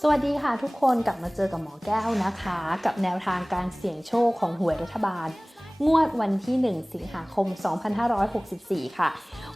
สวัสดีค่ะทุกคนกลับมาเจอกับหมอแก้วนะคะ กับแนวทางการเสี่ยงโชคของหวยรัฐบาล งวดวันที่ 1 สิงหาคม 2564 ค่ะ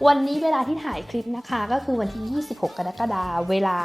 วันนี้เวลาที่ถ่ายคลิปนะคะ ก็คือวันที่ 26 กรกฎาคมเวลา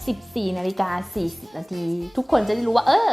14นาฬิกา40 นาที ทุกคนจะได้รู้ว่า เออ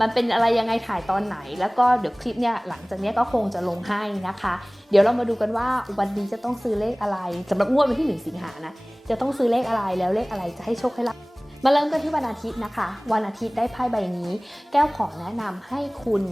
มันเป็นอะไรยังไงถ่ายตอนไหน แล้วก็เดี๋ยวคลิปเนี่ยหลังจากเนี้ยก็คงจะลงให้นะคะ เดี๋ยวเรามาดูกันว่าวันนี้จะต้องซื้อเลขอะไรสำหรับงวดวันที่ 1 สิงหานะจะต้องซื้อเลขอะไรแล้วเลขอะไรจะให้โชคให้ลาภมาเริ่มกันที่วันอาทิตย์นะคะ วันอาทิตย์ได้ไพ่ใบนี้ แก้วขอแนะนำให้คุณ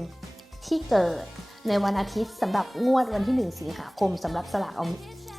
ที่เกิดในวันอาทิตย์สำหรับงวดวันที่ 1 สิงหาคมสำหรับสลากเอา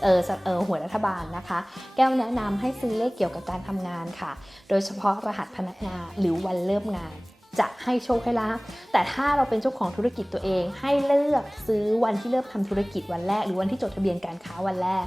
เออเออหวยรัฐบาลนะคะ แก้วแนะนำให้ซื้อเลขเกี่ยวกับการทำงานค่ะ โดยเฉพาะรหัสพนักงานหรือวันเริ่มงาน จะให้โชคให้ลาภแต่ถ้าเราเป็นเจ้าของธุรกิจตัวเอง ให้เลือกซื้อวันที่เริ่มทำธุรกิจวันแรก หรือวันที่จดทะเบียนการค้าวันแรก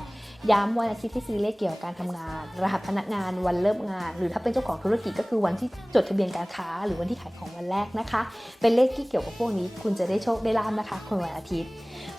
ย้ำวันอาทิตย์ที่ซื้อเลขเกี่ยวกับการทำงาน รหัสพนักงานวันเริ่มงาน หรือถ้าเป็นเจ้าของธุรกิจก็คือวันที่จดทะเบียนการค้า หรือวันที่ขายของวันแรกนะคะ เป็นเลขที่เกี่ยวกับพวกนี้ คุณจะได้โชคได้ลาภนะคะคนวันอาทิตย์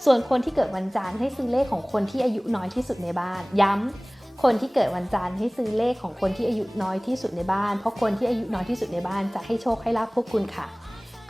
ส่วนคนที่เกิดวันจันทร์ให้ซื้อเลขของคนที่อายุน้อยที่สุดในบ้าน ย้ำ คนที่เกิดวันจันทร์ให้ซื้อเลขของคนที่อายุน้อยที่สุดในบ้าน เพราะคนที่อายุน้อยที่สุดในบ้านจะให้โชคให้ลาภพวกคุณค่ะ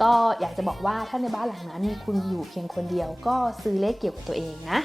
ก็อยากจะบอกว่าถ้าในบ้านหลังนั้นมีคุณอยู่เพียงคนเดียว ก็ซื้อเลขเกี่ยวกับตัวเองนะ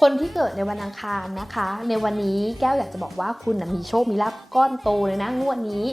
คนที่เกิดในวันอังคารนะคะ ในวันนี้แก้วอยากจะบอกว่าคุณนะมีโชคมีลาภก้อนโตเลยนะงวดนี้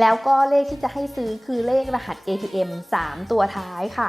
แล้วก็เลขที่จะให้ซื้อคือเลขรหัส ATM 3 ตัวท้ายค่ะ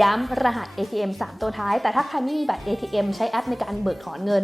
ย้ำรหัส ATM 3 ตัวท้าย แต่ถ้าใครไม่มีบัตร ATM ใช้แอปในการเบิกถอนเงิน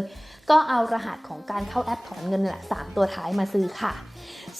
ก็เอารหัสของการเข้าแอปถอนเงินแหละ 3 ตัวท้ายมาซื้อค่ะ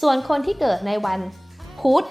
ส่วนคนที่เกิดในวันพุธ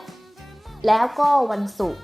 แล้วก็วันศุกร์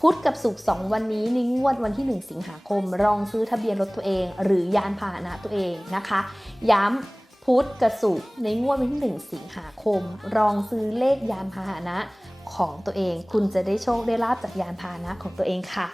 พุธกับศุกร์สองวันนี้ในงวดวันที่ 1 สิงหาคมลองซื้อทะเบียนรถตัวเอง หรือยานพาหนะตัวเองนะคะ ย้ำพุธกับศุกร์ในงวดวันที่ 1 สิงหาคมลองซื้อเลขยานพาหนะ ของตัวเอง คุณจะได้โชคได้ลาบจากยานพาหนะของตัวเองค่ะ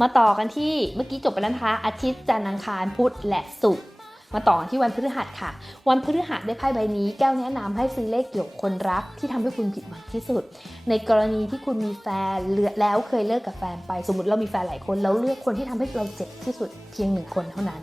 มาต่อกันที่เมื่อกี้จบไปแล้วนะคะอาทิตย์จันทร์อังคารพุธและศุกร์มาต่อกันที่วันพฤหัสค่ะ วันพฤหัสได้ไพ่ใบนี้ แก้วแนะนำให้ซื้อเลขเกี่ยวกับคนรักที่ทำให้คุณผิดหวังที่สุด ในกรณีที่คุณมีแฟนเลือแล้วเคยเลิกกับแฟนไป สมมติเรามีแฟนหลายคนแล้วเลือกคนที่ทำให้เราเจ็บที่สุดเพียงหนึ่งคนเท่านั้น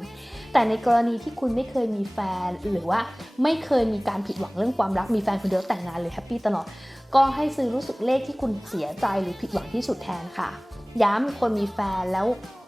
แต่ในกรณีที่คุณไม่เคยมีแฟนหรือว่าไม่เคยมีการผิดหวังเรื่องความรักมีแฟนคนเดียวแต่งงานเลยแฮปปี้ตลอด ก็ให้ซื้อรู้สึกเลขที่คุณเสียใจหรือผิดหวังที่สุดแทนค่ะ ย้ำคนมีแฟนแล้ว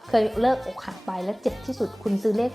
เคยเลิกอกหักไปและเจ็บที่สุด คุณซื้อเลข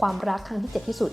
ความรักครั้งที่เจ็บที่สุด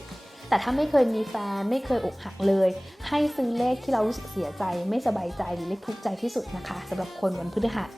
แต่ถ้าไม่เคยมีแฟนไม่เคยอกหักเลย ให้ซื้อเลขที่เรารู้สึกเสียใจ ไม่สบายใจหรือเลขทุกข์ใจที่สุดนะคะสำหรับคนวันพฤหัส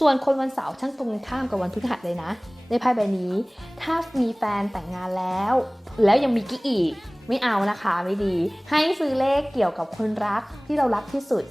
ส่วนคนวันเสาร์ช่างตรงข้ามกับวันพฤหัสเลยนะ ในไพ่ใบนี้ ถ้ามีแฟนแต่งงานแล้ว แล้วยังมีกิ๊กอีก ไม่เอานะคะไม่ดี ให้ซื้อเลขเกี่ยวกับคนรักที่เรารักที่สุด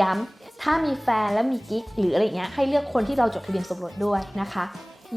ย้ำถ้ามีแฟนแล้วมีกิ๊กหรืออะไรเงี้ยให้เลือกคนที่เราจดทะเบียนสมรสด้วยนะคะ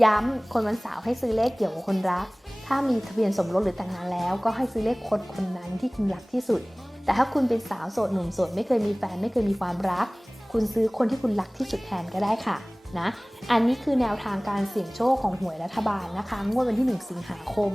ย้ำคนวันเสาร์ให้ซื้อเลขเกี่ยวกับคนรัก ถ้ามีทะเบียนสมรสหรือแต่งงานแล้ว ก็ให้ซื้อเลขคนคนนั้นที่คุณรักที่สุด แต่ถ้าคุณเป็นสาวโสดหนุ่มโสดไม่เคยมีแฟนไม่เคยมีความรัก คุณซื้อคนที่คุณรักที่สุดแทนก็ได้ค่ะนะอันนี้คือแนวทางการเสี่ยงโชคของหวยรัฐบาลนะคะ งวดวันที่ 1 สิงหาคม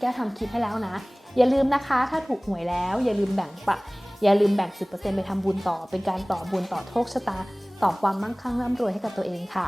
แก้วทำคลิปให้แล้วนะ อย่าลืมนะคะ ถ้าถูกหวยแล้วอย่าลืมแบ่งปะอย่าลืมแบ่ง 10%ไปทำบุญต่อ เป็นการต่อบุญต่อโชคชะตา ต่อความมั่งคั่งร่ำรวยให้กับตัวเองค่ะ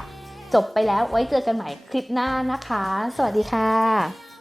จบไปแล้วไว้เจอกันใหม่คลิปหน้านะคะ สวัสดีค่ะ